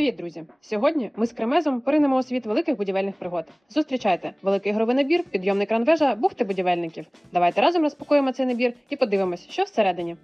Привіт, друзі! Сьогодні ми з Кремезом поринемо у світ великих будівельних пригод. Зустрічайте великий ігровий набір, підйомний кран вежа, бухти будівельників. Давайте разом розпакуємо цей набір і подивимось, що всередині.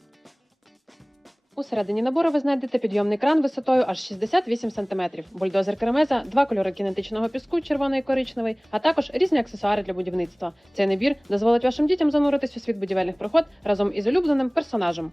У середині набору ви знайдете підйомний кран висотою аж 68 см, бульдозер Кремеза, два кольори кінетичного піску, червоний і коричневий, а також різні аксесуари для будівництва. Цей набір дозволить вашим дітям зануритись у світ будівельних пригод разом із улюбленим персонажем.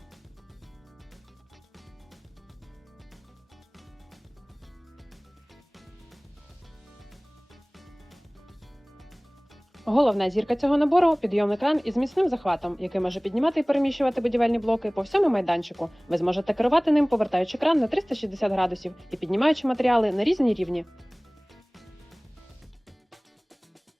Головна зірка цього набору підйомний кран із міцним захватом, який може піднімати і переміщувати будівельні блоки по всьому майданчику. Ви зможете керувати ним, повертаючи кран на 360 градусів і піднімаючи матеріали на різні рівні.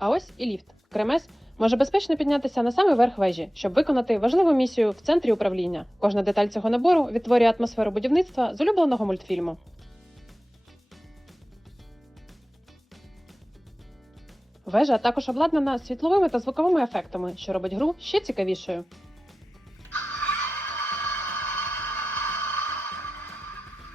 А ось і ліфт. Кремес може безпечно піднятися на самий верх вежі, щоб виконати важливу місію в центрі управління. Кожна деталь цього набору відтворює атмосферу будівництва з улюбленого мультфільму. Вежа також обладнана світловими та звуковими ефектами, що робить гру ще цікавішою.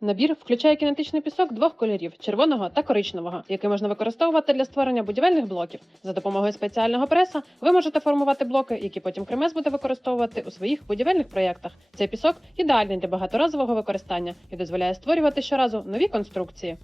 Набір включає кінетичний пісок двох кольорів червоного та коричневого, який можна використовувати для створення будівельних блоків. За допомогою спеціального преса ви можете формувати блоки, які потім Кремес буде використовувати у своїх будівельних проєктах. Цей пісок ідеальний для багаторазового використання і дозволяє створювати щоразу нові конструкції.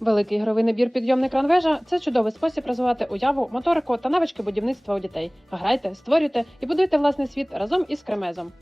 Великий ігровий набір підйомний кран вежа це чудовий спосіб розвивати уяву, моторику та навички будівництва у дітей. Грайте, створюйте і будуйте власний світ разом із кремезом.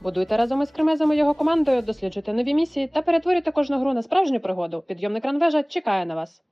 Будуйте разом із кремезом і його командою, досліджуйте нові місії та перетворюйте кожну гру на справжню пригоду. Підйомний кран вежа чекає на вас.